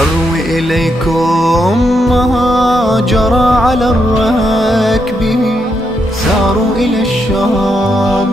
أروي إليكم ما جرى على الركب ساروا إلى الشام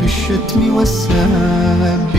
بالشتم والسب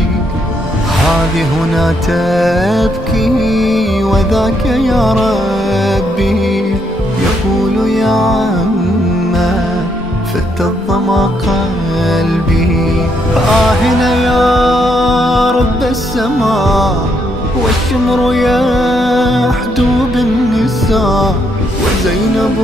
هذه هنا تبكي وذاك يا ربي. قلبي. آهنا يا رب السماء والشمر يحدو بالنساء وزينب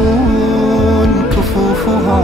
كفوفها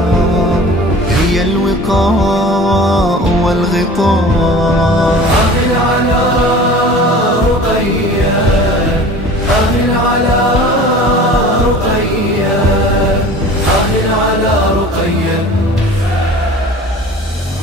هي الوقاء والغطاء.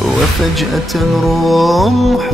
وفجأة رمح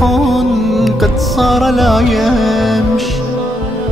قد صار لا يمشي.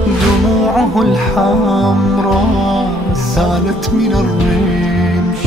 دموعه الحمراء سالت من الرمش.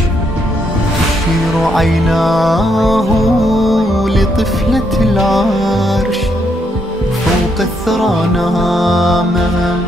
تشير عيناه لطفلة العرش. فوق الثرى نامت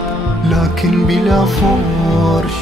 لكن بلا فرش.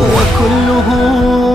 وكلهم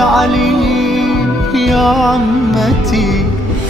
علي يا عمتي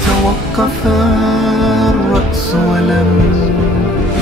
توقف الرأس ولم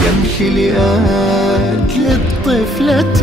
يمشي لأجل الطفلة.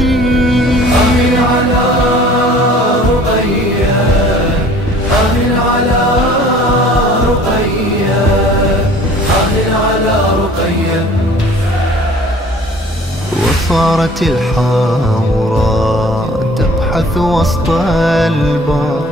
أهل على رقية أهل على رقية أهل على رقية. وصارت الحوراء وسط البار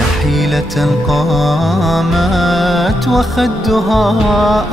نحيلة قامت وخدها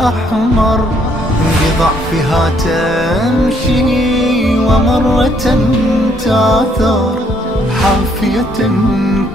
أحمر. بضعفها تمشي ومرة تاثر. حافية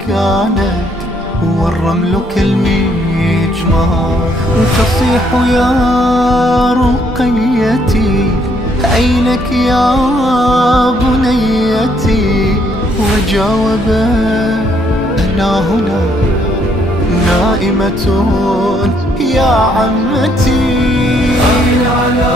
كانت والرمل كالمجمار تصيح يا رقيتي أينك يا بنيتي؟ وجاوب أنا هنا نائمة. يا عمتي. أهل على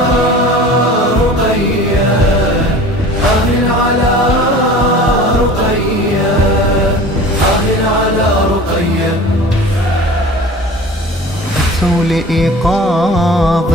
رقية. أهل على رقية. أهل على رقية. أتوا لإيقاظ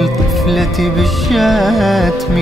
الطفلة بالشتم.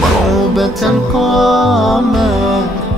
مرعوبة قامت.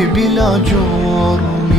بلا جرم.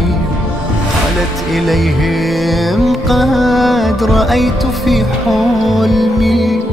قالت إليهم قد رأيت في حلمي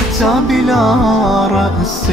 أتى بلا رأس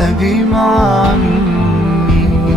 أبي مع عمي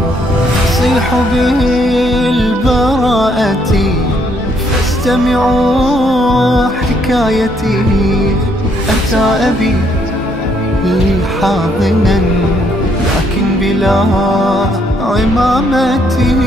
صيح بالبراءة فاستمعوا حكايتي. أتى أبي حاضنا لكن بلا kıyameti